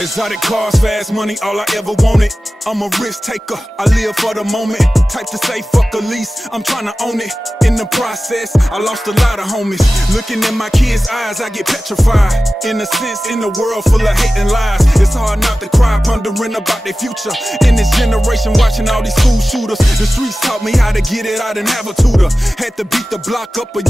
Exotic cars, fast money, all I ever wanted. I'm a risk taker, I live for the moment. Type to say fuck a lease, I'm trying to own it. In the process, I lost a lot of homies. Looking in my kids' eyes, I get petrified. In a sense, in a world full of hate and lies, it's hard not to cry, pondering about their future. In this generation, watching all these school shooters, the streets me how to get it, I didn't have a tutor. Had to beat the block up a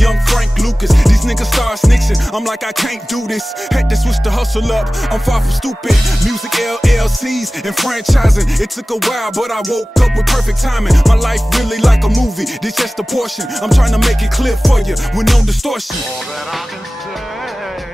young Frank Lucas. These niggas start snitching, I'm like, I can't do this. Had to switch the hustle up, I'm far from stupid. Music LLCs and franchising. It took a while, but I woke up with perfect timing. My life really like a movie. This just a portion. I'm trying to make it clear for you with no distortion. All that I can say.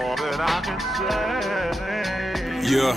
All that I can say. Yeah.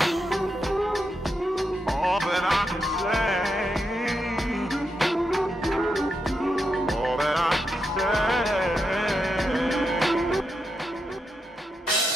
All that I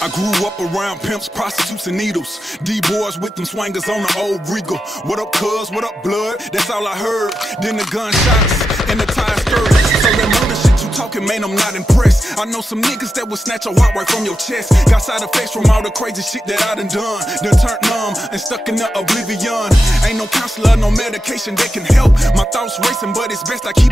I grew up around pimps, prostitutes, and needles. D-boys with them swangers on the old regal. What up, cuz? What up, blood? That's all I heard. Then the gunshots and the tire skirts. So that murder talking, man, I'm not impressed. I know some niggas that will snatch a heart right from your chest. Got side effects from all the crazy shit that I done done. Done turned numb and stuck in the oblivion. Ain't no counselor, no medication that can help. My thoughts racing, but it's best I keep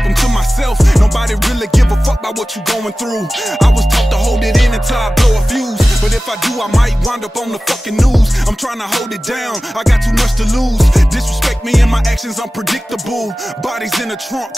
them to myself. Nobody really give a fuck about what you going through. I was taught to hold it in until I blow a fuse. But if I do, I might wind up on the fucking news. I'm trying to hold it down, I got too much to lose. Disrespect me and my actions unpredictable. Bodies in the trunk,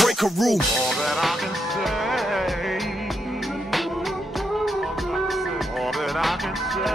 break a All that I can say.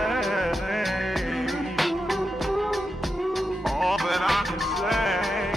All that I can say.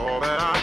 All that I